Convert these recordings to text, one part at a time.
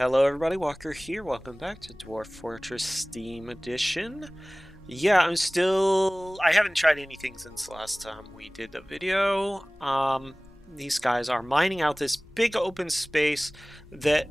Hello everybody, Walker here. Welcome back to Dwarf Fortress Steam Edition. Yeah, I'm still... I haven't tried anything since last time we did the video. Um, these guys are mining out this big open space that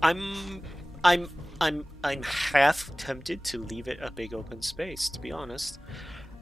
I'm... I'm... I'm... I'm half tempted to leave it a big open space, to be honest.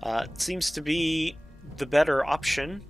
Uh, it seems to be the better option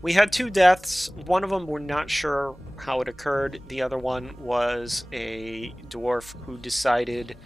we had two deaths. One of them we're not sure how it occurred. The other one was a dwarf who decided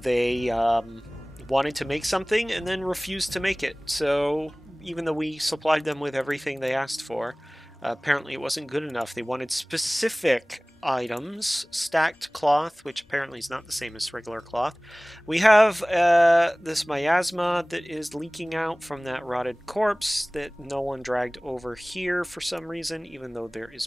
they um, wanted to make something and then refused to make it. So even though we supplied them with everything they asked for, uh, apparently it wasn't good enough. They wanted specific items, stacked cloth, which apparently is not the same as regular cloth. We have uh, this miasma that is leaking out from that rotted corpse that no one dragged over here for some reason, even though there is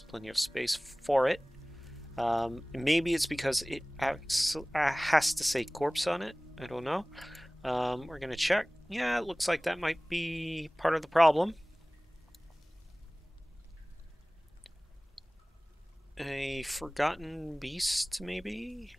plenty of space for it. Um, maybe it's because it uh, has to say corpse on it. I don't know. Um, we're going to check. Yeah, it looks like that might be part of the problem. A forgotten beast, maybe?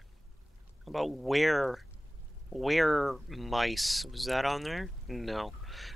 About where where mice was that on there? No.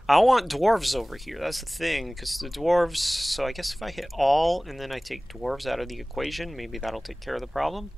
I want dwarves over here that's the thing because the dwarves so I guess if I hit all and then I take dwarves out of the equation maybe that'll take care of the problem.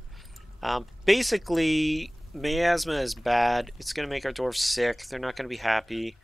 Um, basically miasma is bad. It's gonna make our dwarves sick. They're not gonna be happy.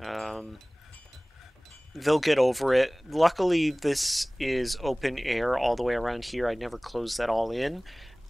Um, they'll get over it. Luckily, this is open air all the way around here. I never closed that all in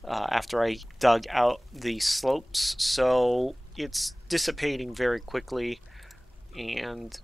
uh, after I dug out the slopes, so it's dissipating very quickly. And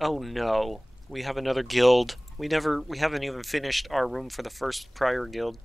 oh no, we have another guild. We never, we haven't even finished our room for the first prior guild.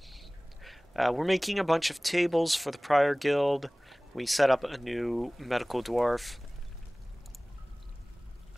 Uh, we're making a bunch of tables for the prior guild. We set up a new medical dwarf.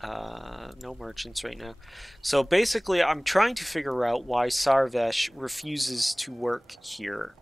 Uh, no merchants right now. So basically, I'm trying to figure out why Sarvesh refuses to work here.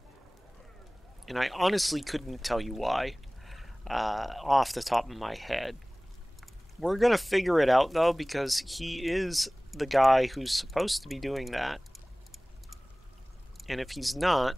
And I honestly couldn't tell you why uh, off the top of my head. We're going to figure it out, though, because he is the guy who's supposed to be doing that. And if he's not,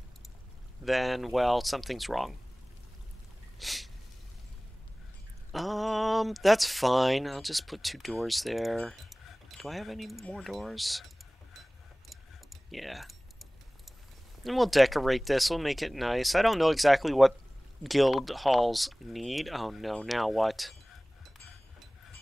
then, well, something's wrong. Um, that's fine. I'll just put two doors there. Do I have any more doors? Yeah. And we'll decorate this. We'll make it nice. I don't know exactly what guild halls need. Oh no, now what?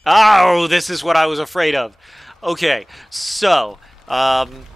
Oh, this is what I was afraid of. Okay, so, um,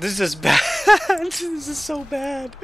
This is bad. this is so bad.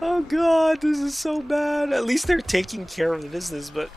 Oh god, this is so bad. At least they're taking care of the business, but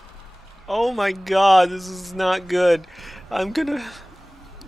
oh my god, this is not good. I'm gonna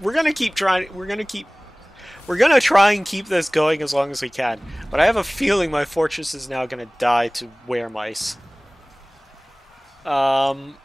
we're gonna keep trying we're gonna keep we're gonna try and keep this going as long as we can. But I have a feeling my fortress is now gonna die to weremice. Um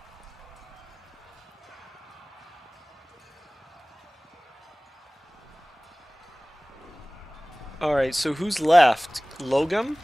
Alright, so who's left? Logum?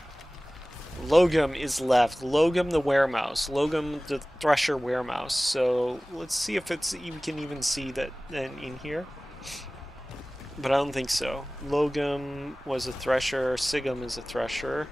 Logum is left. Logum the weremouse. Logum the thresher weremouse. So let's see if it's you can even see that in here. But I don't think so. Logum was a thresher. Sigum is a thresher.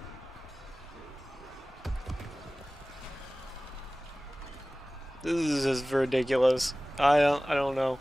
This is just ridiculous. I don't I don't know.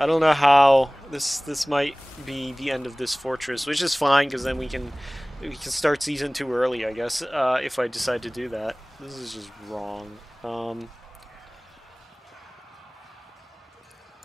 I don't know how this this might be the end of this fortress, which is fine because then we can we can start season two early, I guess, uh, if I decide to do that. This is just wrong. Um,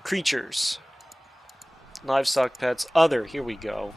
creatures, livestock, pets, other. Here we go.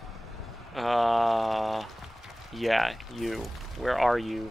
Uh, yeah, you. Where are you?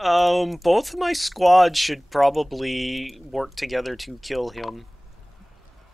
Um, both of my squads should probably work together to kill him.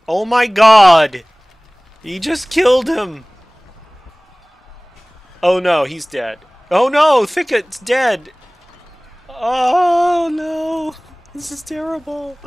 Oh my god! He just killed him! Oh no, he's dead. Oh no, Thicket's dead! Oh no! This is terrible.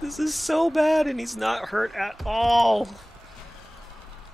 This is so bad, and he's not hurt at all.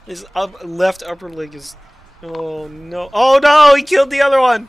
His up, left upper leg is... Oh, no. Oh, no! He killed the other one!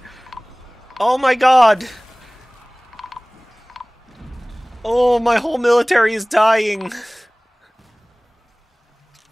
Oh, my God! Oh, my whole military is dying!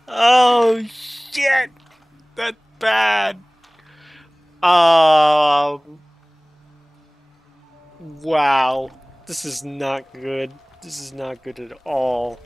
Oh, shit! That's bad! Um... Wow. This is not good. This is not good at all.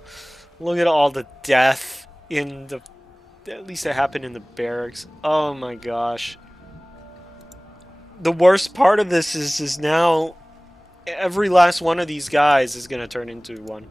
Look at all the death in the... At least it happened in the barracks. Oh my gosh. The worst part of this is, is now every last one of these guys is going to turn into one.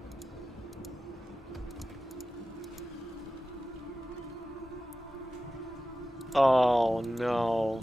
Oh no.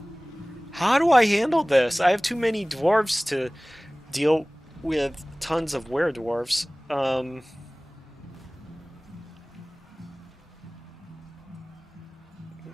How do I handle this? I have too many dwarves to deal with tons of were-dwarves. Um,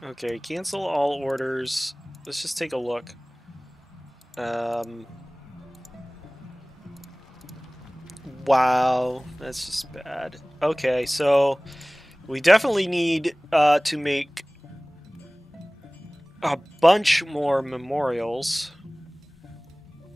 okay, cancel all orders. Let's just take a look. Um, wow, that's just bad. Okay, so we definitely need uh, to make a bunch more memorials.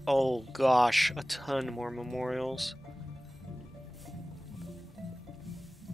Oh gosh, a ton more memorials.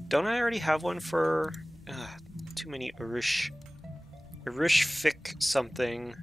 Don't I already have one for... Uh, too many Irish... Irish Fick something.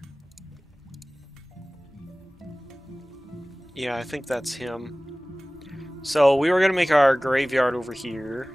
Yeah, I think that's him. So we were going to make our graveyard over here.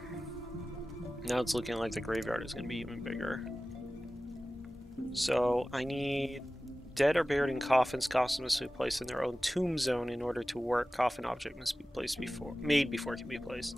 Now it's looking like the graveyard is going to be even bigger. So I need dead are buried in coffins. Coffins must be placed in their own tomb zone in order to work. Coffin object must be placed before, made before it can be placed.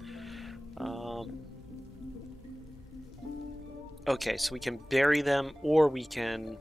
Um, okay, so we can bury them or we can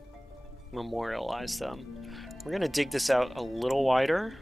memorialize them. We're going to dig this out a little wider.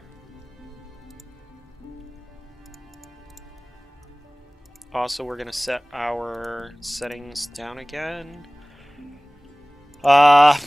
Also, we're going to set our settings down again. Uh,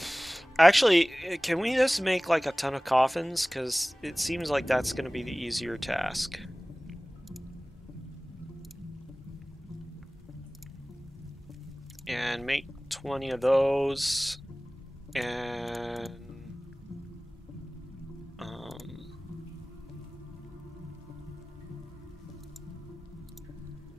Actually, can we just make like a ton of coffins? Because it seems like that's going to be the easier task. And make 20 of those. And... Um...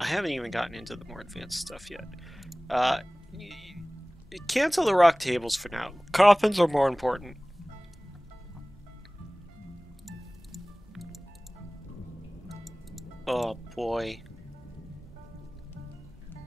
I haven't even gotten into the more advanced stuff yet. Uh, Cancel the rock tables for now. Coffins are more important. Oh boy.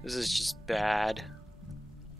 This is just bad.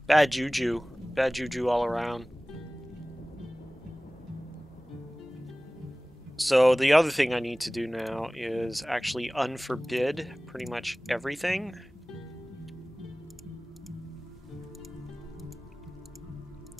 Bad juju. Bad juju all around. So the other thing I need to do now is actually unforbid pretty much everything.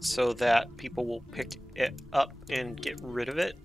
so that people will pick it up and get rid of it.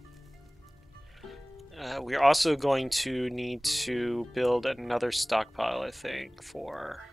Uh, we're also going to need to build another stockpile, I think, for...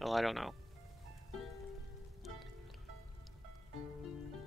Well, I don't know.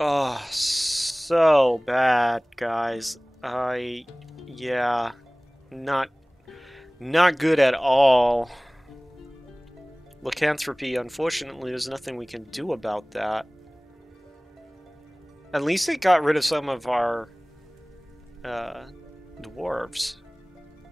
Oh, so bad, guys. I... Yeah. Not... Not good at all. Lycanthropy, unfortunately, there's nothing we can do about that. At least it got rid of some of our uh, dwarves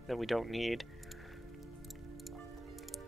that we don't need.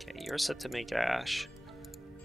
Okay, you're set to make ash.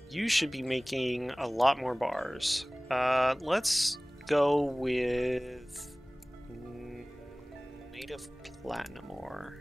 You should be making a lot more bars. Uh, let's go with native platinum ore.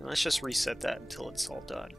Let's just reset that until it's all done.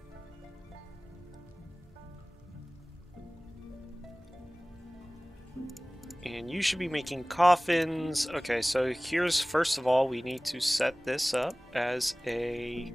And you should be making coffins. Okay, so here's, first of all, we need to set this up as a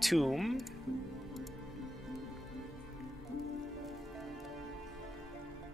tomb.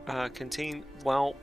Uh, contain, well,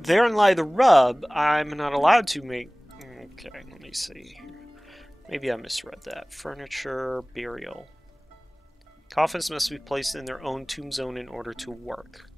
therein lie the rub. I'm not allowed to make, okay, let me see. Maybe I misread that. Furniture, burial. Coffins must be placed in their own tomb zone in order to work.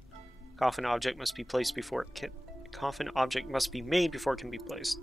Coffin object must be placed before it can... Coffin object must be made before it can be placed.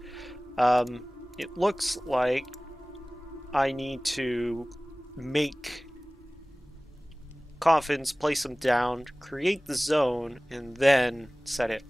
Um, it looks like I need to make coffins, place them down, create the zone, and then set it.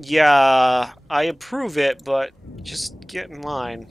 Yeah, I approve it, but just get in line.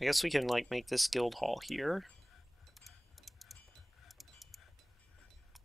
I guess we can like make this guild hall here.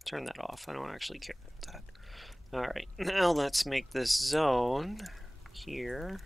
Turn that off. I don't actually care about that. Alright, now let's make this zone here.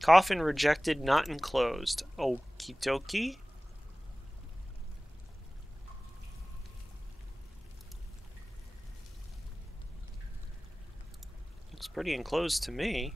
Coffin rejected, not enclosed. Okie dokie. Looks pretty enclosed to me.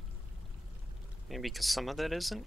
Maybe because some of that isn't.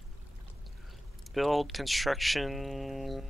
Build constructions.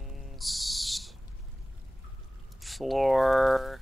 Floor.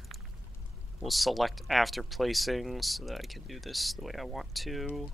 We'll select after placing so that I can do this the way I want to.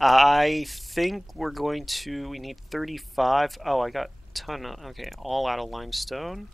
I think we're going to, we need 35. Oh, I got ton of, okay, all out of limestone.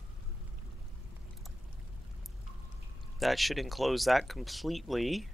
That should enclose that completely.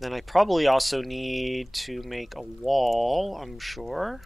Then I probably also need to make a wall, I'm sure.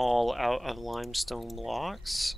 All out of limestone blocks.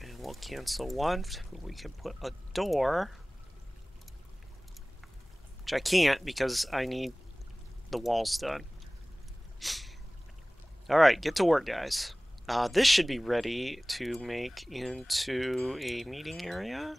And we'll cancel one. We can put a door. Which I can't because I need the walls done. Alright, get to work, guys. Uh, this should be ready to make into a meeting area.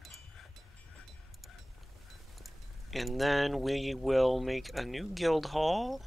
And then we will make a new guild hall.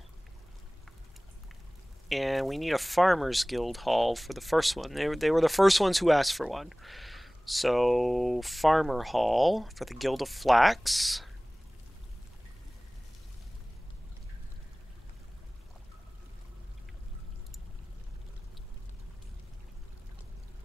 And we need a farmer's guild hall for the first one. They, they were the first ones who asked for one. So, farmer hall for the guild of flax.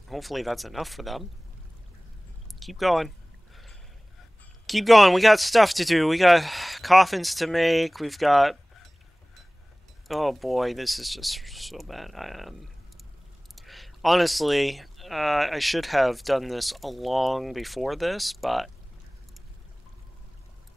Hopefully that's enough for them. Keep going. Keep going. We got stuff to do. We got coffins to make. We've got... Oh boy, this is just so bad. I, um... Honestly, uh, I should have done this a long before this, but...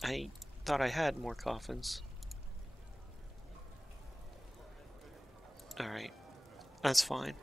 I thought I had more coffins. Alright. That's fine.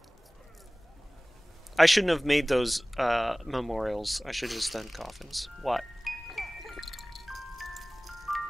I shouldn't have made those uh, memorials. I should have just done coffins. What?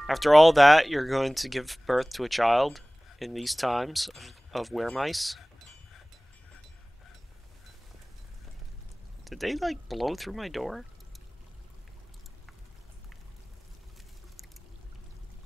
After all that, you're going to give birth to a child in these times of, of weremice? Did they, like, blow through my door?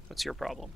What's your problem?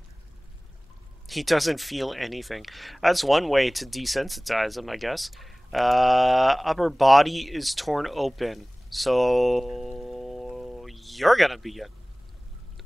He doesn't feel anything. That's one way to desensitize him, I guess. Uh, upper body is torn open. So you're gonna be a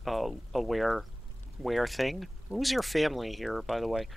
a, a wear wear thing. Who's your family here, by the way?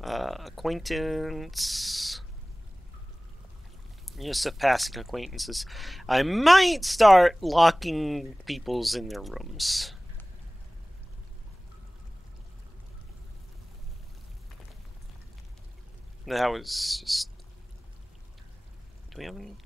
Uh, acquaintance. Just a passing acquaintances. I might start locking people's in their rooms. That was just do we have any?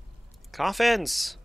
Coffins!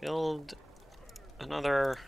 Build another...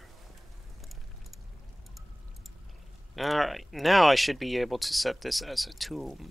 Alright, now I should be able to set this as a tomb.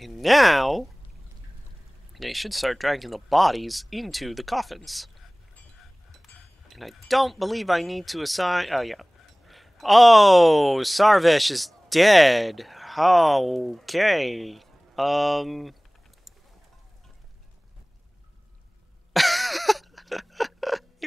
And now, they should start dragging the bodies into the coffins. And I don't believe I need to assign... Oh, yeah. Oh, Sarvesh is dead. Okay. Um...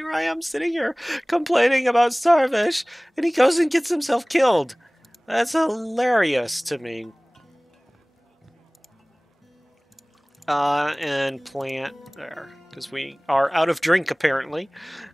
here I am sitting here complaining about Sarvesh, and he goes and gets himself killed. That's hilarious to me. Uh, and plant there. because we are out of drink apparently.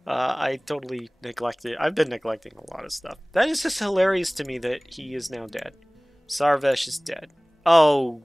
Uh, I totally neglected. I've been neglecting a lot of stuff. That is just hilarious to me that he is now dead. Sarvesh is dead. Oh,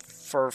for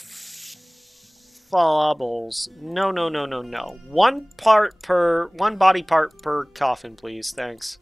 fobbles. No, no, no, no, no. One part per, one body part per coffin, please. Thanks.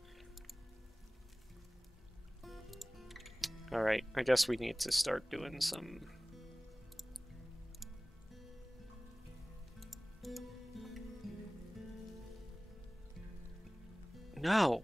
Alright, I guess we need to start doing some... No.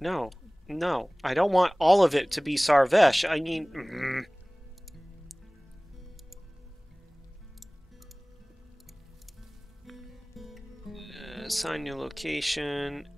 No. No. I don't want all of it to be Sarvesh. I mean... Mm, assign new location.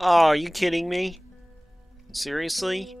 Oh, are you kidding me? Seriously?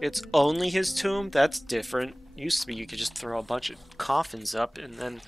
It's only his tomb? That's different. Used to be you could just throw a bunch of coffins up and then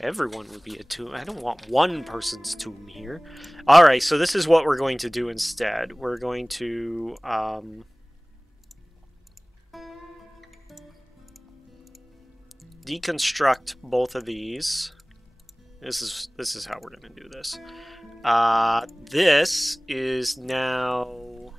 everyone would be a tomb. I don't want one person's tomb here. Alright, so this is what we're going to do instead. We're going to... Um, deconstruct both of these. This is this is how we're going to do this. Uh, this is now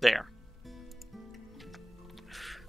There.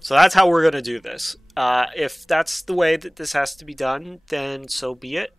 So that's how we're going to do this. Uh, if that's the way that this has to be done, then so be it.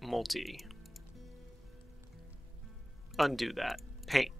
Multi. Undo that. Paint.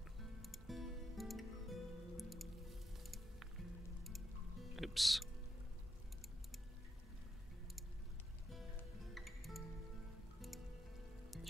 Oops.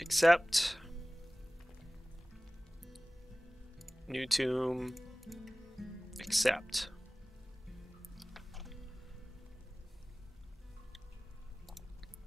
Accept. New tomb. Accept.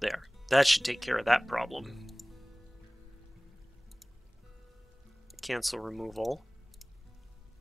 There. That should take care of that problem. Cancel removal.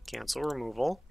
Cancel removal.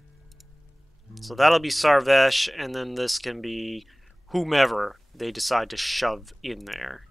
So that'll be Sarvesh, and then this can be whomever they decide to shove in there.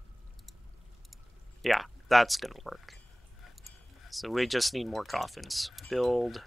Yeah, that's going to work. So we just need more coffins. Build.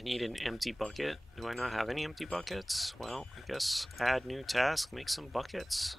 I need an empty bucket. Do I not have any empty buckets? Well, I guess add new task, make some buckets.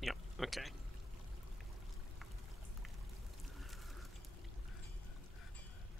Yep, okay.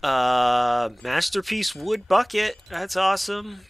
Uh, Masterpiece Wood Bucket. That's awesome.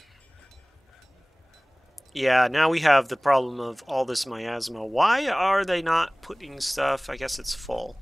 Yeah, now we have the problem of all this miasma. Why are they not putting stuff? I guess it's full.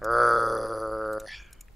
Urgh.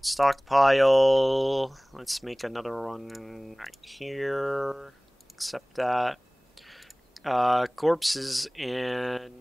Stockpile. Let's make another one right here. Accept that. Uh, corpses and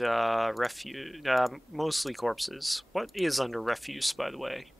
uh, refuse, uh, mostly corpses. What is under refuse, by the way?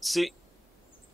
See,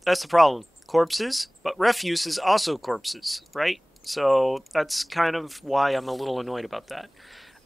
that's the problem. Corpses, but refuse is also corpses, right? So that's kind of why I'm a little annoyed about that.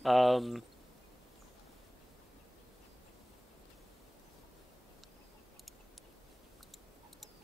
Um,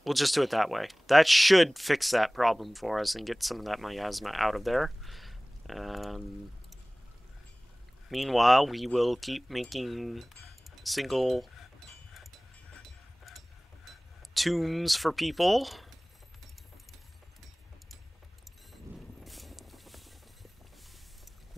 we'll just do it that way. That should fix that problem for us and get some of that miasma out of there. Um, Meanwhile, we will keep making single tombs for people.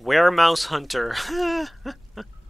Weremouse Hunter.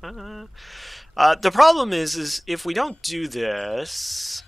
uh, the problem is, is if we don't do this,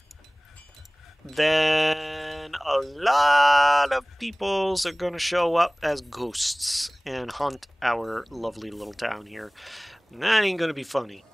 then a lot of peoples are going to show up as ghosts and hunt our lovely little town here. And that ain't going to be funny.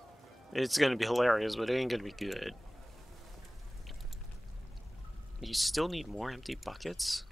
It's going to be hilarious, but it ain't going to be good. You still need more empty buckets?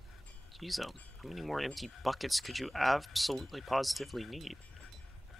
Jeez, um, how many more empty buckets could you absolutely positively need?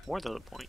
More than the point.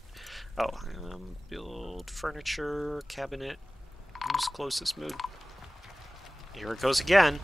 Oh, um, build furniture, cabinet. Use closest mood? Here it goes again.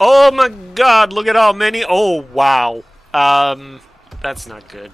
Oh my god, look at how many. Oh, wow. Um, that's not good.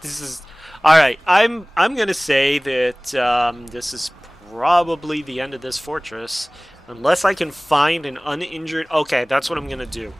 This is... Alright, I'm I'm gonna say that um, this is probably the end of this fortress. Unless I can find an uninjured... Okay, that's what I'm gonna do.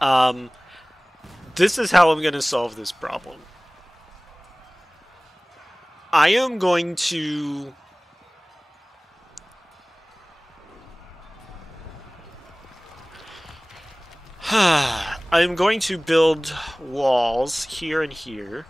Um, this is how I'm gonna solve this problem. I am going to I'm going to build walls here and here.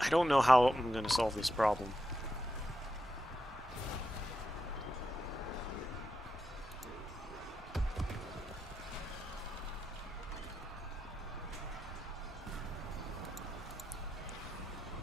I don't know how I'm going to solve this problem.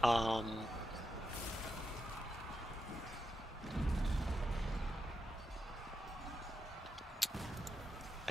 Um...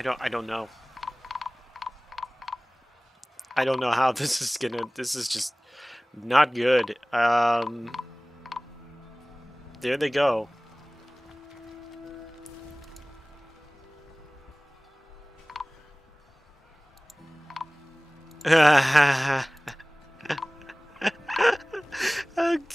I don't I don't know. I don't know how this is gonna this is just not good. Um There they go. oh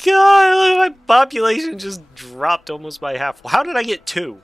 god, Look, my population just dropped almost by half. How did I get two?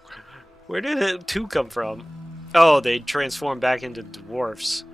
Where did two come from? Oh, they transform back into dwarfs.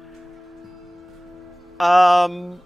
Um...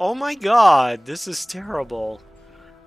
Oh my god, this is terrible.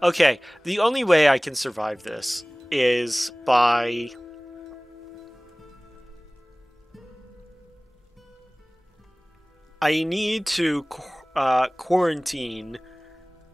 Okay, the only way I can survive this is by... I need to uh, quarantine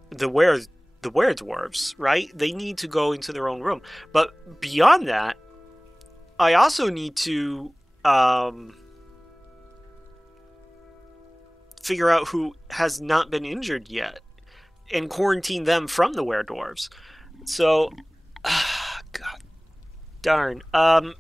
the where the were-dwarves, right? They need to go into their own room. But beyond that, I also need to um, figure out who has not been injured yet and quarantine them from the were-dwarves. So, uh, God darn. Um,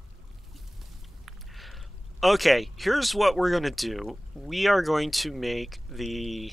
okay, here's what we're going to do. We are going to make the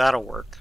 That'll work.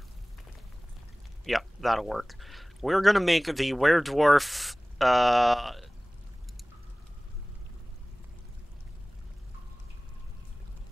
Yeah, that'll work. We're gonna make the were-dwarf, uh...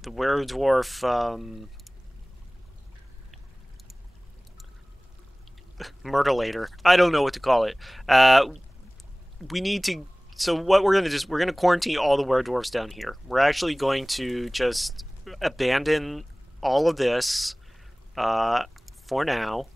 The were-dwarf, um... Myrtleator. I don't know what to call it. Uh, we need to... So what we're gonna do is we're gonna quarantine all the were-dwarfs down here. We're actually going to just abandon all of this uh, for now.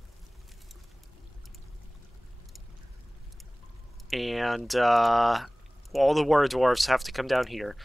And uh, all the were dwarfs have to come down here.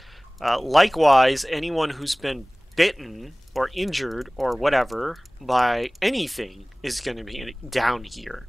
Uh, likewise, anyone who's been bitten or injured or whatever by anything is going to be down here.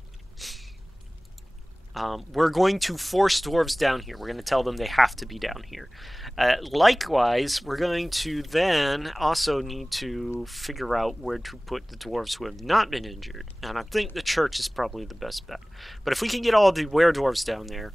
Um, we're going to force dwarves down here. We're going to tell them they have to be down here. Uh, likewise, we're going to then also need to figure out where to put the dwarves who have not been injured. And I think the church is probably the best bet. But if we can get all the were-dwarves down there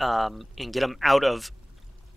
um, and get them out of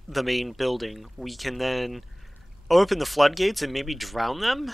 the main building, we can then open the floodgates and maybe drown them,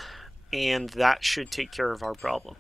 and that should take care of our problem.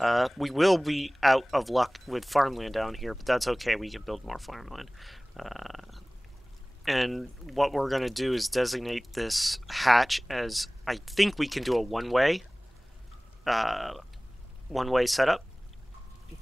Uh, we will be out of luck with farmland down here, but that's okay. We can build more farmland. Uh, and what we're going to do is designate this hatch as I think we can do a one-way uh, one-way setup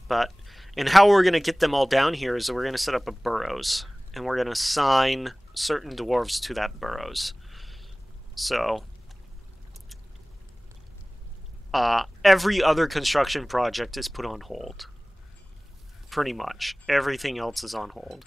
but and how we're going to get them all down here is we're going to set up a burrows and we're going to assign certain dwarves to that burrows so uh, every other construction project is put on hold pretty much everything else is on hold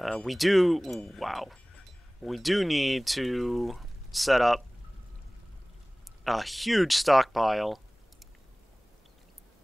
uh, we do... Ooh, wow. We do need to set up a huge stockpile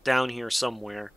down here somewhere.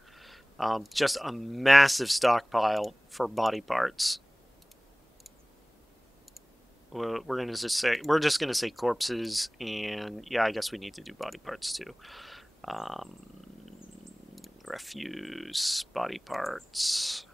Um, just a massive stockpile for body parts. We're, we're gonna just say we're just gonna say corpses, and yeah, I guess we need to do body parts too. Um, refuse, body parts.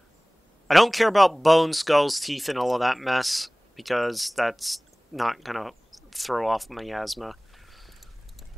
I don't care about bones, skulls, teeth, and all of that mess, because that's not to throw off miasma.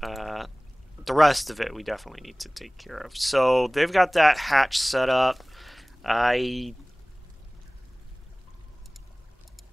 Uh, the rest of it we definitely need to take care of. So they've got that hatch set up. I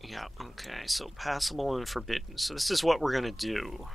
yeah, okay, so passable and forbidden. So this is what we're going to do.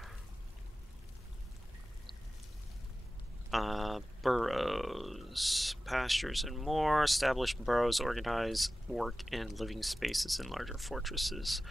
Uh, burrows, pastures, and more. established burrows, organize work and living spaces in larger fortresses.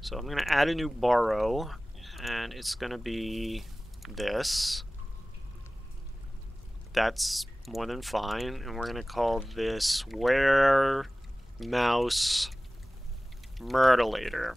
So I'm going to add a new burrow, and it's going to be this. That's more than fine, and we're going to call this where mouse Myrtleator.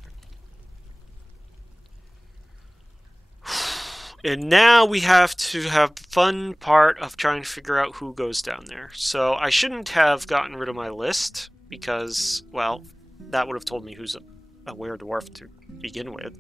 And now we have to have the fun part of trying to figure out who goes down there. So I shouldn't have gotten rid of my list because, well, that would have told me who's a, a were-dwarf to begin with.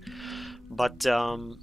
But um,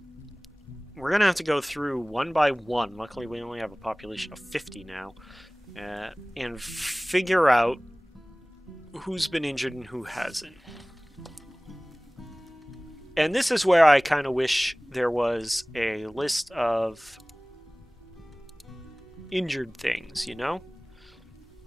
we're going to have to go through one by one. Luckily, we only have a population of 50 now. Uh, and figure out who's been injured and who hasn't. And this is where I kind of wish there was a list of injured things, you know?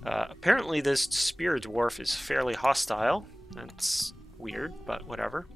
Uh, apparently this spear dwarf is fairly hostile. That's weird, but whatever.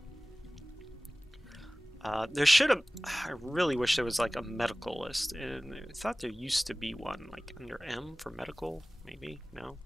Uh, there should have... I really wish there was like a medical list. And I thought there used to be one, like under M for medical, maybe? No?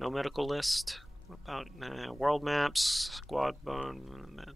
No medical list? About uh, world maps, squad bone,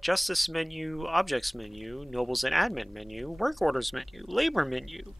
justice menu, objects menu, nobles and admin menu, work orders menu, labor menu.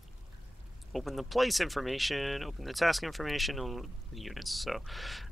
Open the place information, open the task information, on the units. So,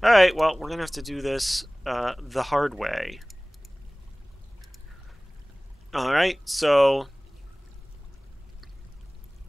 all right, well, we're gonna have to do this uh, the hard way. All right, so,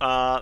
uh,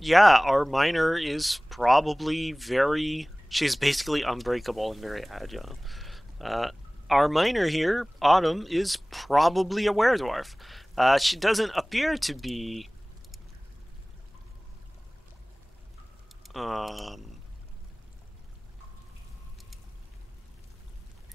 yeah, our miner is probably very She's basically unbreakable and very agile. Uh, our miner here, Autumn, is probably a were-dwarf. Uh, she doesn't appear to be um,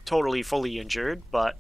totally fully injured, but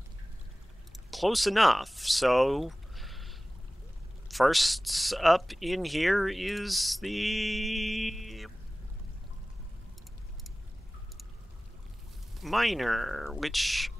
close enough. So first up in here is the miner, which...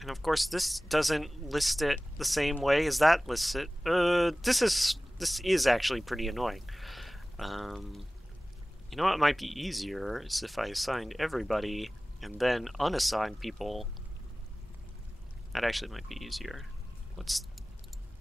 And of course this doesn't list it the same way as that lists it. Uh, this is this is actually pretty annoying. Um, you know what might be easier is if I assigned everybody and then unassigned people. That actually might be easier. What's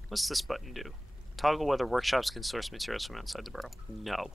what's this button do? Toggle whether workshops can source materials from outside the burrow. No.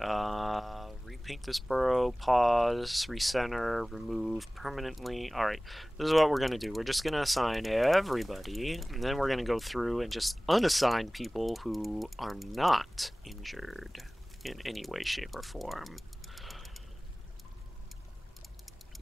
Uh, repaint this burrow, pause, recenter, remove permanently. Alright, this is what we're going to do. We're just going to assign everybody, and then we're going to go through and just unassign people who are not injured in any way, shape, or form.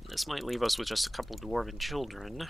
This might leave us with just a couple dwarven children.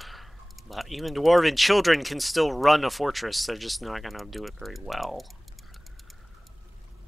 But even dwarven children can still run a fortress, they're just not going to do it very well.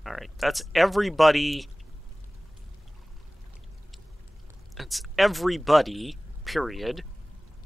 Alright, that's everybody. That's everybody, period.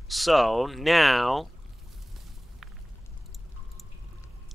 So, now...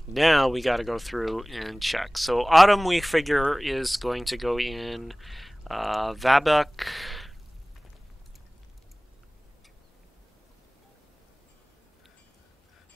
Now we got to go through and check. So Autumn, we figure, is going to go in uh, Vabuk.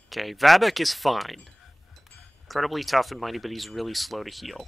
Okay, Vabuk is fine. Incredibly tough and mighty, but he's really slow to heal.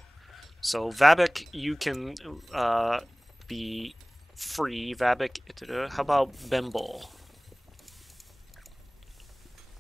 So Vabuk, you can uh, be free. Vabuk, how about Bemble?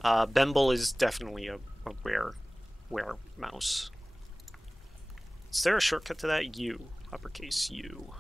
Uh, Bemble is definitely a, a rare, rare mouse. Is there a shortcut to that? U, uppercase U.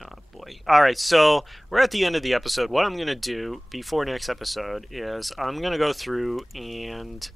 Oh boy. Alright, so we're at the end of the episode. What I'm going to do before next episode is I'm going to go through and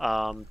um,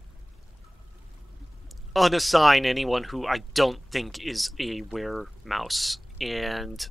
unassign anyone who I don't think is a were mouse. And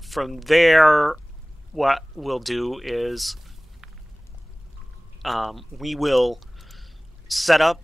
from there, what we'll do is um, we will set up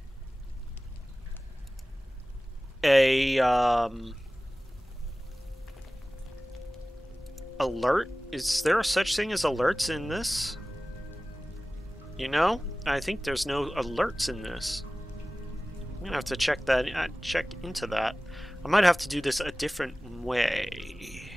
a um, alert. Is there such thing as alerts in this? You know, I think there's no alerts in this. I'm gonna have to check that. Uh, check into that. I might have to do this a different way.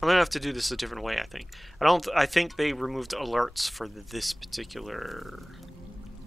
I'm gonna have to do this a different way. I think. I don't. I think they removed alerts for this particular.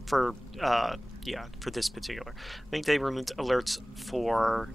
For uh, yeah, for this particular. I think they removed alerts for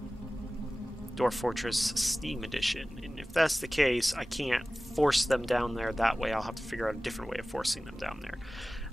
Dwarf Fortress Steam Edition. And if that's the case, I can't force them down there that way. I'll have to figure out a different way of forcing them down there.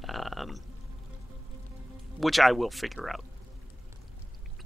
Um, which I will figure out.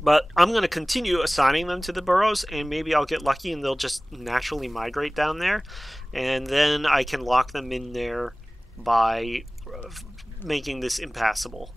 But I'm going to continue assigning them to the burrows, and maybe I'll get lucky and they'll just naturally migrate down there. And then I can lock them in there by uh, making this impassable.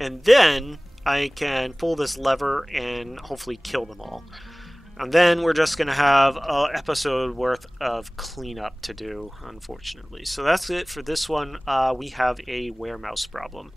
And then I can pull this lever and hopefully kill them all. And then we're just going to have an episode worth of cleanup to do, unfortunately. So that's it for this one. Uh, we have a weremouse problem.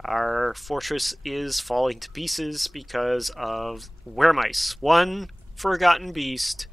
Our fortress is falling to pieces because of weremice. One forgotten beast,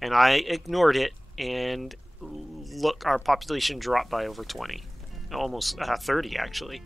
and I ignored it, and look, our population dropped by over 20. Almost uh, 30, actually.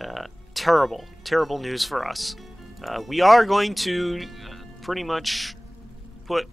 Uh, terrible, terrible news for us. Uh, we are going to uh, pretty much put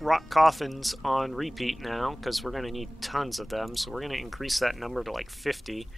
rock coffins on repeat now because we're going to need tons of them. So we're going to increase that number to like 50.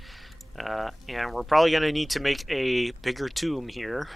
Uh, and we're probably going to need to make a bigger tomb here.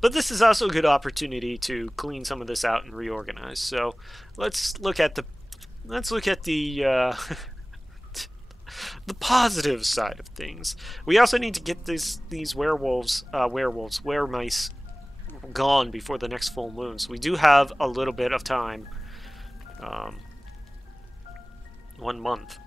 But this is also a good opportunity to clean some of this out and reorganize. So let's look at the let's look at the uh, the positive side of things. We also need to get these these werewolves, uh, werewolves, weremice gone before the next full moon. So we do have a little bit of time. Um, one month.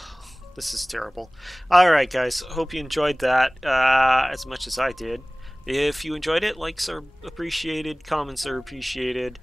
This is terrible. Alright, guys. Hope you enjoyed that uh, as much as I did. If you enjoyed it, likes are appreciated, comments are appreciated.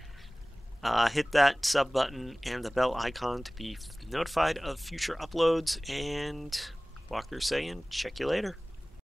Uh, hit that sub button and the bell icon to be notified of future uploads. And Walker saying, check you later.